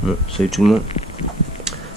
Bon, salut tout le monde.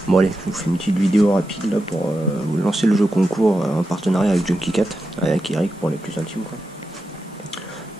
Bon allez, je vous fais une petite vidéo rapide là pour euh, vous lancer le jeu concours euh, en partenariat avec Junkie Cat, avec Eric pour les plus intimes quoi.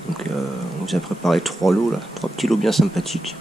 Donc euh, on vous a préparé trois lots là, trois petits lots bien sympathiques.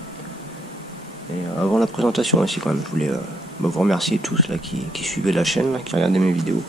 Et avant la présentation aussi quand même, je voulais bah, vous remercier tous là qui, suivaient la chaîne, qui regardaient mes vidéos.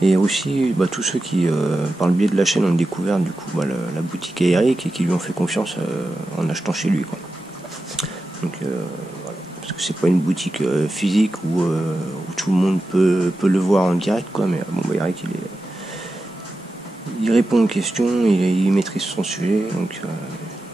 Et aussi bah, tous ceux qui, par le biais de la chaîne, ont découvert du coup bah, la, boutique à Eric et qui lui ont fait confiance en achetant chez lui. Quoi. Donc euh, voilà. Parce que c'est pas une boutique euh, physique où, euh, où, tout le monde peut, peut, le voir en direct quoi. Mais bon bah il répond aux questions, il, maîtrise son sujet, donc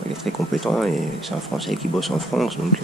il est très compétent et c'est un Français qui bosse en France, donc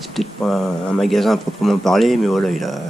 c'est peut-être pas un, magasin à proprement parler, mais voilà, il a,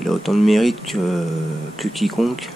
il a autant de mérite que, que quiconque.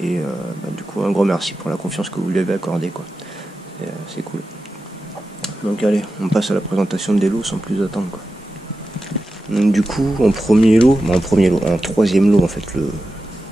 Et bah, du coup, un gros merci pour la confiance que vous lui avez accordée. C'est cool. Donc allez, on passe à la présentation des lots sans plus attendre du coup, en premier lot, en premier lot, en troisième lot en fait, le,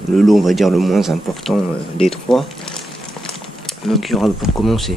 le lot on va dire le moins important euh, des trois. Donc il y aura pour commencer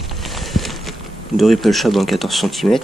de Ripple Shop en 14 cm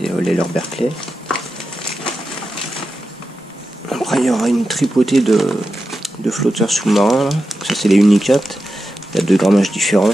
et euh, Berkeley. Après il y aura une tripotée de, de flotteurs sous-marins, ça c'est les Unicat, il y a deux grammages différents,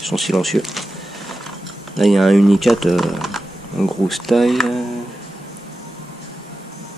ils sont silencieux. Là, il y a un Unicat euh, en grosse taille,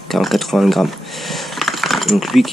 80 grammes. Donc lui,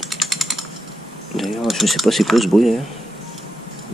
d'ailleurs, je sais pas c'est quoi ce bruit. Hein.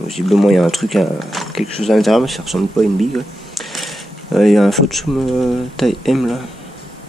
Visiblement, il y a un truc, quelque chose à l'intérieur, mais ça ressemble pas à une big. Euh, il y a un Flotsum euh, taille M là,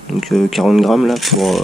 donc 40 grammes là pour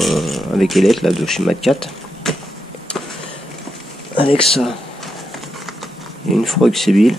avec les là de chez Matcat. Avec ça, il y a une Frog Sébile.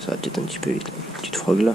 Ça va peut-être un petit peu vite là.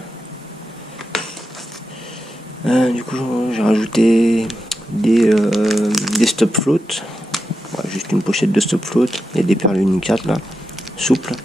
Euh, du coup, j'ai rajouté des, euh, des stop float, juste une pochette de stop float et des perles unicat là, souples.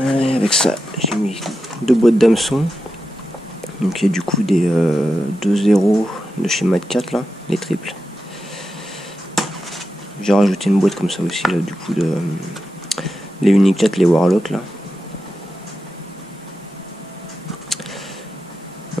Euh, avec ça, j'ai mis deux boîtes d'hameçons. Donc il y a du coup des 2-0 de chez Mat 4 là, les triples. J'ai rajouté une boîte comme ça aussi là, du coup de les Unicat, les Warlock là.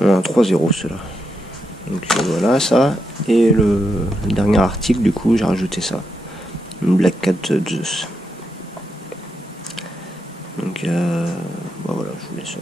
Un 3-0 cela. Donc voilà ça. Et le, dernier article, du coup, j'ai rajouté ça. Black Cat Zeus. Donc euh, bah voilà, je vous, laisse,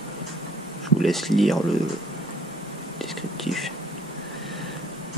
je vous laisse lire le descriptif.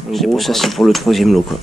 En gros, ça c'est pour le troisième lot quoi.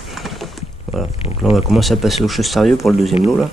Voilà, donc là on va commencer à passer aux choses sérieuses pour le deuxième lot là.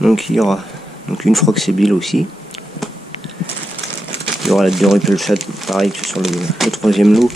Donc il y aura donc une Froxébile aussi. Il y aura la deux Ripple Chat, pareil que sur le, troisième lot,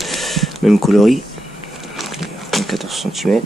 même coloris, 14 cm.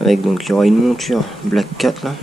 Avec donc il y aura une monture Black 4 là.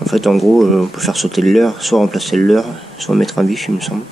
En fait en gros euh, on peut faire sauter le leurre, soit remplacer le leurre, soit mettre un bif il me semble.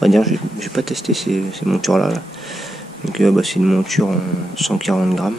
On va dire j'ai pas testé ces, montures là, Donc euh, bah, c'est une monture en 140 grammes.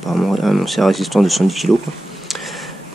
Apparemment c'est résistant de 110 kg.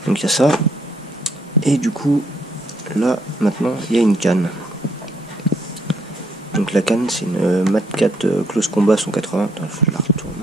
Donc il y a ça. Et du coup là maintenant il y a une canne. Donc la canne c'est une euh, Mat 4 euh, Close Combat 180 Attends, je la retourne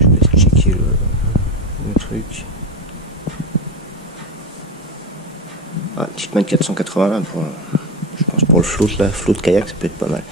je vais checker le, truc. Ah petite Mat 480 là pour, je pense pour le float là. Float kayak ça peut être pas mal.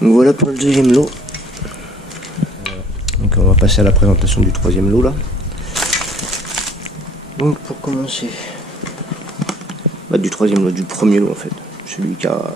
Donc voilà pour le deuxième lot. Donc on va passer à la présentation du troisième lot là. Donc pour commencer du troisième lot, du premier lot en fait. Celui qui a,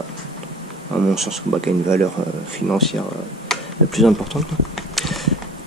à mon sens, bah, qui a une valeur euh, financière euh, la plus importante.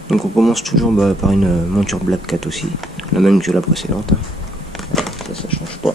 Donc on commence toujours bah, par une euh, monture Black Cat aussi, la même que la précédente. Hein. Ça, ça change pas.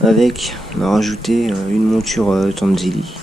Avec, on a rajouté une monture Tanzili.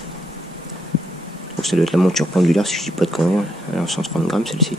Donc ça doit être la monture pendulaire si je dis pas de conneries. Hein. Elle est en 130 grammes celle-ci.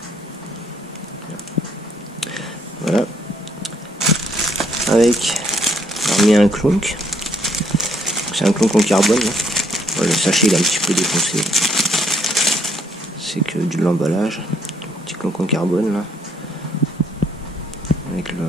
Voilà. Avec mis un clonk. C'est un clonk en carbone. le sachet il est un petit peu défoncé. C'est que du l'emballage. Petit clonk en carbone là. Avec le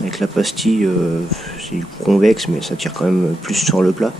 avec la pastille euh, c'est convexe mais ça tire quand même plus sur le plat.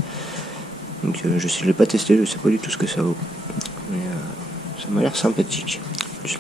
Donc euh, je je l'ai pas testé, je sais pas du tout ce que ça vaut. Mais euh, ça m'a l'air sympathique.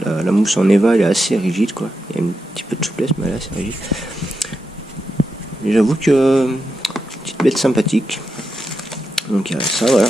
la, la, mousse en Eva elle est assez rigide quoi. Il y a un petit peu de souplesse mais elle est assez rigide. J'avoue que petite bête sympathique. Donc il y a ça, voilà.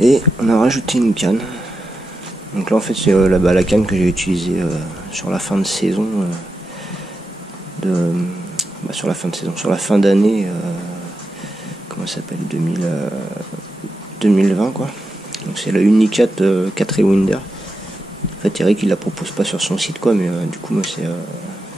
Et on a rajouté une canne. Donc là en fait c'est euh, la, la canne que j'ai utilisée euh, sur la fin de saison. Euh, de, bah, sur la fin de saison, sur la fin d'année. comment ça s'appelle 2020 quoi. Donc c'est la Unicat 4 et Winder. En fait Eric il la propose pas sur son site quoi mais du coup moi c'est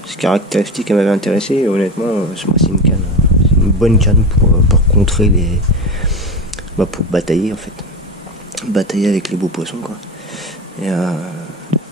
ces caractéristiques qui m'avaient intéressé et honnêtement c'est une canne. Une bonne canne pour, pour contrer les. Bah, pour batailler en fait batailler avec les beaux poissons quoi. Et euh,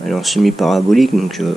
elle est en semi-parabolique, donc euh,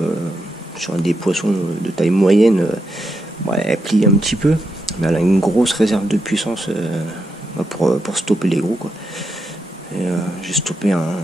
sur des poissons de taille moyenne, euh, elle plie un petit peu, mais elle a une grosse réserve de puissance bah, pour, pour stopper les gros quoi. J'ai stoppé un,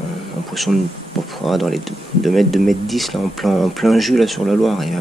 poisson de, dans les 2 mètres, 2 mètres 10 là, en plein, en plein jus là sur la Loire. Et,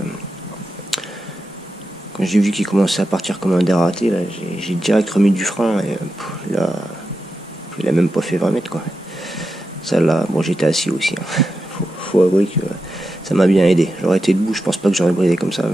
quand j'ai vu qu'il commençait à partir comme un dératé, j'ai direct remis du frein et là, il a même pas fait 20 mètres quoi. Celle-là, bon j'étais assis aussi. Hein. Faut, avouer que ça m'a bien aidé. J'aurais été debout, je pense pas que j'aurais brisé comme ça.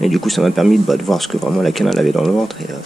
Mais... Du coup ça m'a permis bah, de voir ce que vraiment la canne avait dans le ventre. Et euh,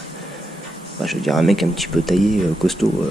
bah, je veux dire un mec un petit peu taillé, euh, costaud, euh,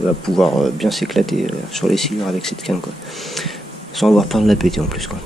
va pouvoir bien s'éclater sur les silures avec cette canne quoi. Sans avoir peur de la péter en plus quoi.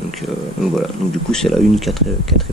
Donc, voilà, donc du coup c'est la une 4 4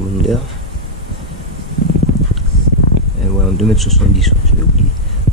Et ouais, en 2m70, j'avais oublié.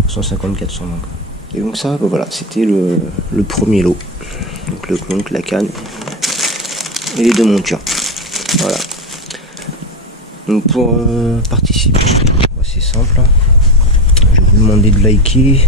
154 120 Et donc ça, bah voilà, c'était le, premier lot. Donc le donc la canne et les deux montures. Voilà. Donc pour euh, participer, c'est simple. Je vais vous demander de liker,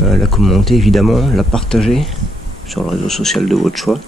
euh, la commenter évidemment, la partager sur le réseau social de votre choix.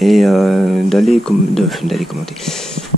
Et euh, d'aller commenter.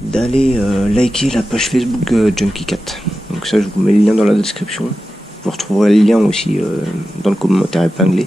D'aller euh, liker la page Facebook euh, Junkie Cat. Donc ça je vous mets le lien dans la description. Vous retrouverez le lien aussi dans le commentaire épinglé.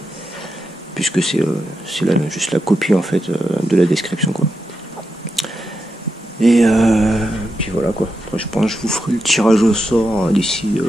Puisque c'est c'est juste la copie en fait de la description quoi. Et voilà quoi après je pense que je vous ferai le tirage au sort d'ici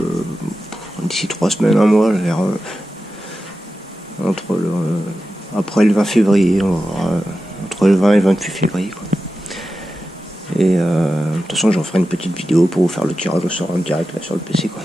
d'ici trois semaines un mois vers entre le après le 20 février entre le 20 et le 28 février. Quoi. Et euh, de toute façon, j'en ferai une petite vidéo pour vous faire le tirage au sort en direct sur le PC. Quoi.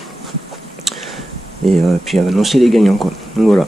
Et euh, puis annoncer les gagnants. Quoi. Donc voilà.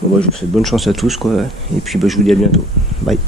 Bon, bah, je vous souhaite bonne chance à tous. Quoi. Et puis bah, je vous dis à bientôt. Bye.